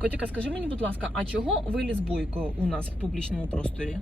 Котіка, скажи мені, будь ласка, а чого виліз бойко у нас в публічному просторі?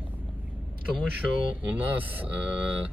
Тому що у нас е,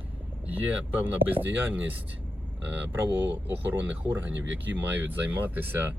є певна бездіяльність е, правоохоронних органів, які мають займатися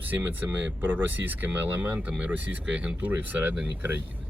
всіми цими проросійськими елементами російської агентури всередині країни.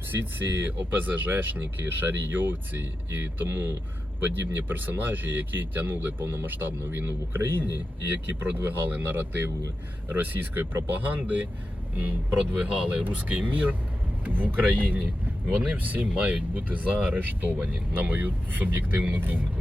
Всі ці ОПЗЖшники, шарійовці і тому подібні персонажі, які тягнули повномасштабну війну в Україні і які продвигали наративи російської пропаганди, продвигали руський мір в Україні, вони всі мають бути заарештовані, на мою суб'єктивну думку.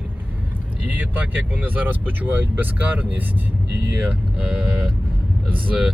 І так як вони зараз почувають безкарність, і е, з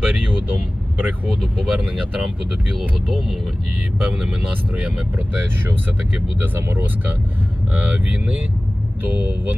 періодом приходу повернення Трампу до Білого Дому і певними настроями про те, що все-таки буде заморозка е, війни,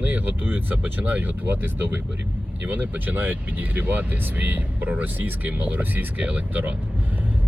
вони готуються, починають готуватись до виборів. І вони починають підігрівати свій проросійський, малоросійський електорат.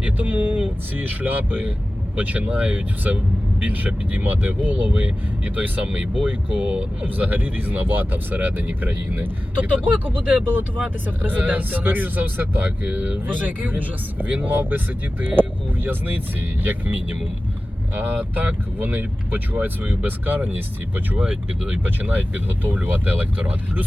І тому ці шляпи починають все більше підіймати голови, і той самий Бойко, ну взагалі різна вата всередині країни. Тобто І- Бойко буде балотуватися в президенти Е, у Скоріш за все, так. Е, Боже, який він, ужас. Він мав би сидіти у в'язниці, як мінімум. А так вони почувають свою безкарність і почувають під і починають підготовлювати електорат. Плюс,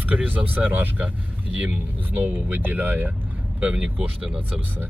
скоріш за все, Рашка їм знову виділяє певні кошти на це все.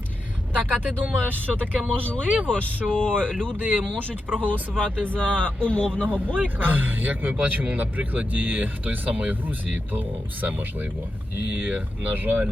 Так, а ти думаєш, що таке можливо, що люди можуть проголосувати за умовного бойка? Як ми бачимо на прикладі тої самої Грузії, то все можливо. І, на жаль,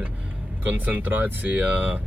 концентрація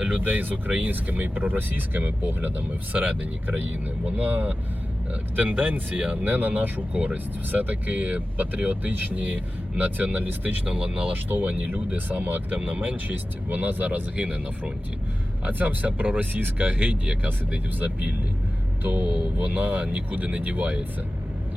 людей з українськими і проросійськими поглядами всередині країни, вона е, тенденція не на нашу користь. Все-таки патріотичні, націоналістично налаштовані люди, сама активна меншість, вона зараз гине на фронті. А ця вся проросійська гидь, яка сидить в запіллі, то вона нікуди не дівається.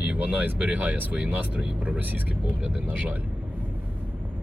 І вона і зберігає свої настрої і проросійські погляди, на жаль.